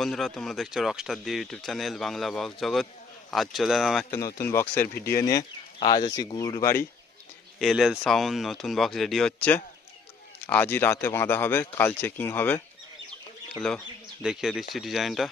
বন্ধুরা, তোমরা দেখছ রকস্টার দিয়ে ইউটিউব চ্যানেল বাংলা বক্স জগৎ। আজ চলে এলাম একটা নতুন বক্সের ভিডিও নিয়ে। আজ আছি গুড়বাড়ি। এল এল সাউন্ড নতুন বক্স রেডি হচ্ছে। আজই রাতে বাঁধা হবে, কাল চেকিং হবে। চলো দেখিয়ে দিচ্ছি ডিজাইনটা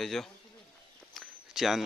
এই যে চ্যান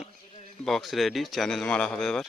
বক্স রেডি চ্যানেল মারা হবে এবার।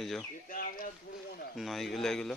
এই যে নয়গুলো এগুলো।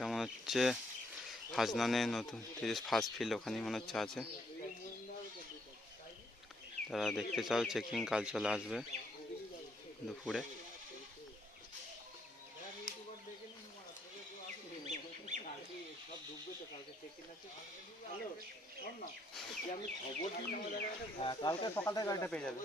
কেমন হচ্ছে? হাজনানে নতুন ফার্স্ট ফিল্ড ওখানেই মনে হচ্ছে আছে। তারা দেখতে চাও চেকিং কাল চলে আসবে। দুপুরে। কালকে সকাল থেকে গাড়িটা পেয়ে যাবে।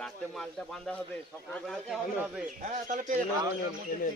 রাতে মালটা বাঁধা হবে সকালবেলা চেকিং হবে। হ্যাঁ তাহলে পেয়ে যাবে।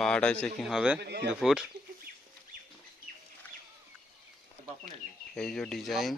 বারোটায় চেকিং হবে দুপুর। এই যে ডিজাইন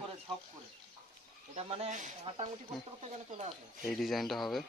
এটা মানে হাঁটামুটি করতে করতে গেলে চলে আসে এই ডিজাইনটা হবে।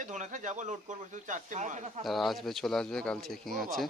এই ধনে খাই লোড করব শুধু চারটে মাল। আসবে চলে আসবে কাল চেকিং আছে।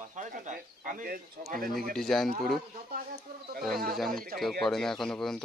ইউনিক ডিজাইন পুরো এরকম ডিজাইন কেউ করে না এখনও পর্যন্ত।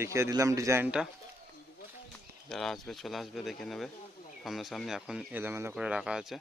দেখিয়ে দিলাম ডিজাইনটা যারা আসবে চলে আসবে দেখে নেবে। সামনাসামনি এখন এলোমেলো করে রাখা আছে।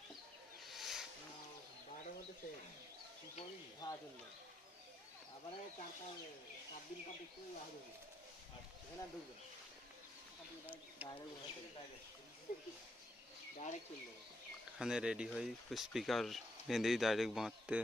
এখানে রেডি হয়ে স্পিকার বেঁধেই ডাইরেক্ট বাঁধতে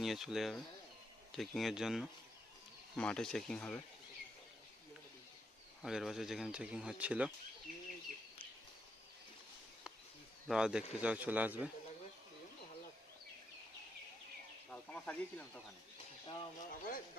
নিয়ে চলে যাবে চেকিংয়ের জন্য। মাঠে চেকিং হবে। আগের বছর যেখানে চেকিং হচ্ছিল। যারা দেখতে চাও, চলে আসবে।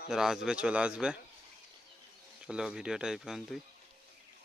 যারা আসবে, চলে আসবে। চলো ভিডিওটা এই পর্যন্তই।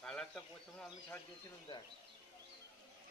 কালারটা প্রথমে আমি সাজিয়েছিলাম দেখ।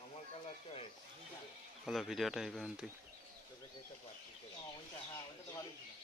আমার হলো ভিডিওটা এই পর্যন্তই। ওইটা হ্যাঁ ওইটা তো ভালোই ছিল।